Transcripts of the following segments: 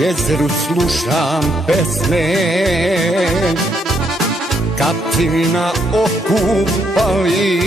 jezeru slušam pesme. Kad ti na okupali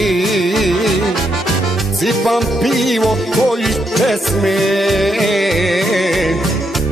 Sipam pivo koji česme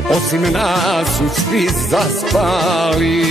Osim nas su svi zaspali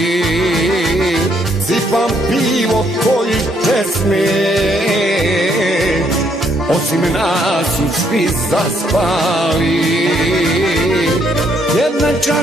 Sipam pivo koji česme Osim nas su svi zaspali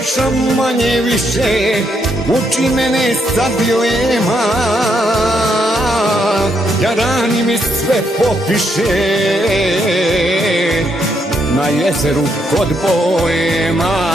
Čaša manje više Uči mene sa dilema Ja rani mi sve popiše Na jezeru kod bojema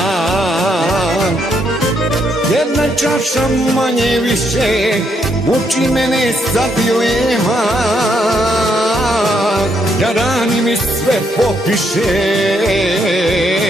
Jedna čaša manje više Uči mene sa dilema Ja rani mi sve popiše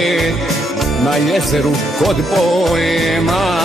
na jezeru kod bojema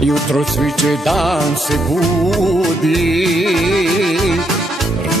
Jutro sviće dan se budi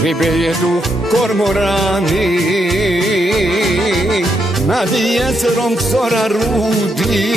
Ribe jedu kormorani. Nad jezerom zora rudi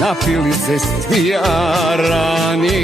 Napili se stvijarani.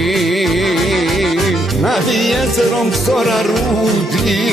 Nad jezerom zora rudi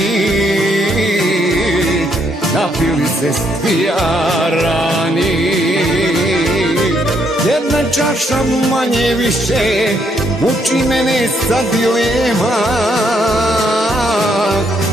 Napili se stvijarani. Jedna čaša manje više Muči mene sa dilema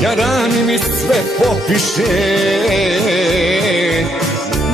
Ja rani mi sve popiše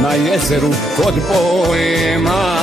Na jezeru kod bojema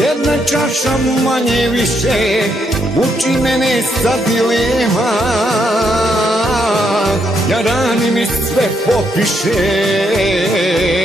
Jedna čaša manje više Muči mene sa dilema Ja rani mi sve popiše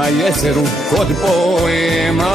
na jezeru kod bojema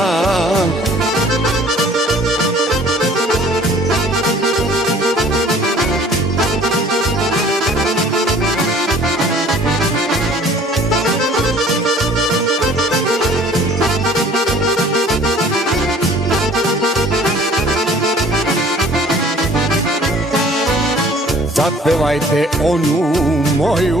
Zapevajte onu moju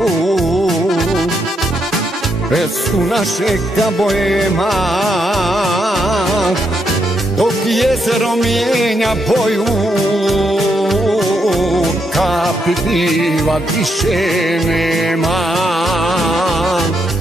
pesmu našega bojema Dok jezero mijenja boju Kapi piva više nema.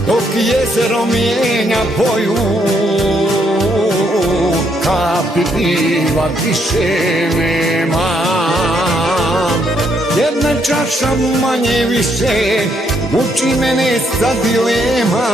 Dok jezero mijenja boju Kapi piva više nema čaša manje više Muči mene sa dilema.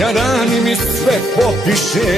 Ja rani mi sve popiše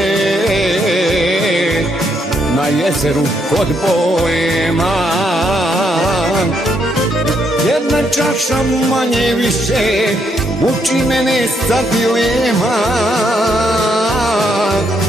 Na jezeru kod bojema Jedna čaša manje više Muči mene sa dilema.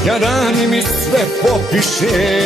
Ja rani mi sve popiše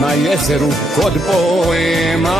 na jezeru kod bojema